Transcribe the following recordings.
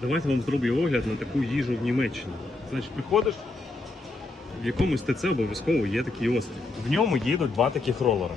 Давайте вам зроблю огляд на таку їжу в Німеччині. Значить, приходиш, в якомусь ТЦ обов'язково є такий острів. В ньому їдуть два таких ролери.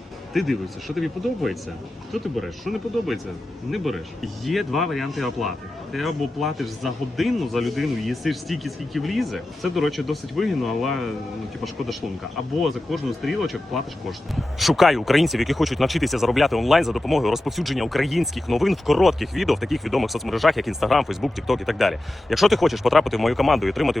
Ти дивишся, що тобі подобається, то ти береш. Що не подобається, не береш. Є два варіанти оплати. Ти або платиш за годину за людину, їсиш стільки, скільки влізе. Це, до речі, досить вигідно, але ну, типа шкода шлунка. Або за кожну стрілочок платиш кошти. Шукаю українців, які хочуть навчитися заробляти онлайн за допомогою розповсюдження українських новин в коротких відео в таких відомих соцмережах, як Instagram, Facebook, TikTok і так далі. Якщо ти хочеш потрапити в мою команду і отримати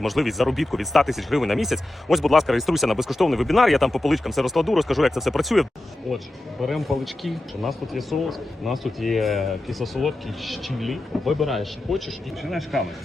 можливість заробітку від 100 тисяч гривень на місяць, ось, будь ласка, реєструйся на безкоштовний вебінар. Я там по поличкам все розкладу, розкажу, як це все працює. Отже, беремо палички. У нас тут є соус, у нас тут є кисло-солодкий щілі. Вибираєш, що хочеш, і починаєш камеру.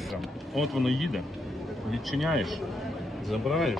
От воно їде, відчиняєш, забираєш.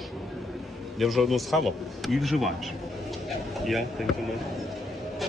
Я вже одну схавав і вживаєш. Я тим.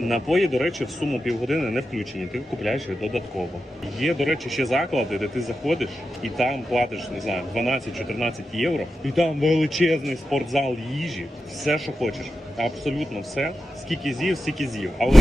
Напої, до речі, в суму півгодини не включені, ти купляєш їх додатково. Є, до речі, ще заклади, де ти заходиш і там платиш, не знаю, 12-14 євро, і там величезний спортзал їжі, все, що хочеш. Абсолютно все. Скільки з'їв, стільки з'їв. Але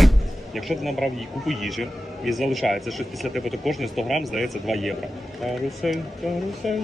якщо ти набрав їй купу їжі і залишається щось після тебе, то кожний 100 грам здається 2 євро. Карусель, карусель.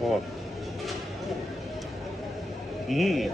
От. Ммм.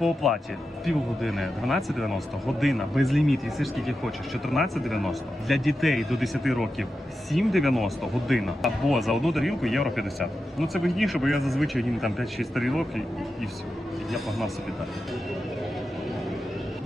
По оплаті півгодини 12,90, година без ліміт, їсиш скільки хочеш, 14,90. Для дітей до 10 років 7,90 година. Або за одну тарілку євро 50. Ну це вигідніше, бо я зазвичай їм там 5-6 тарілок і, і все. Я погнав собі так.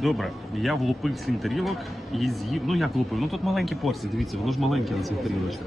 Добре, я влупив 7 тарілок і з'їв. Ну як влупив? Ну тут маленькі порції, дивіться, воно ж маленьке на цих тарілочках.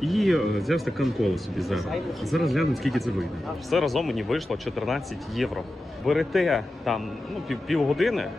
І е, взяв стакан коли собі зараз. Зараз глянемо, скільки це вийде. Все разом мені вийшло 14 євро. Берете там ну, пів, півгодини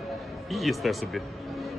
і їсте собі.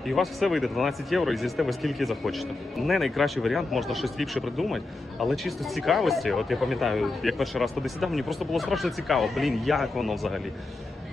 І у вас все вийде 12 євро і з'їсте ви скільки захочете. Не найкращий варіант, можна щось ліпше придумати, але чисто з цікавості, от я пам'ятаю, як перший раз туди сідав, мені просто було страшно цікаво. Блін, як воно взагалі.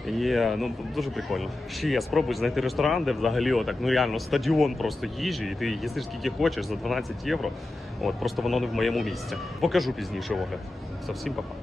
Е, ну дуже прикольно. Ще я спробую знайти ресторан, де взагалі отак, ну реально стадіон просто їжі, і ти їсти скільки хочеш за 12 євро. От просто воно не в моєму місці. Покажу пізніше огляд. Совсім папа.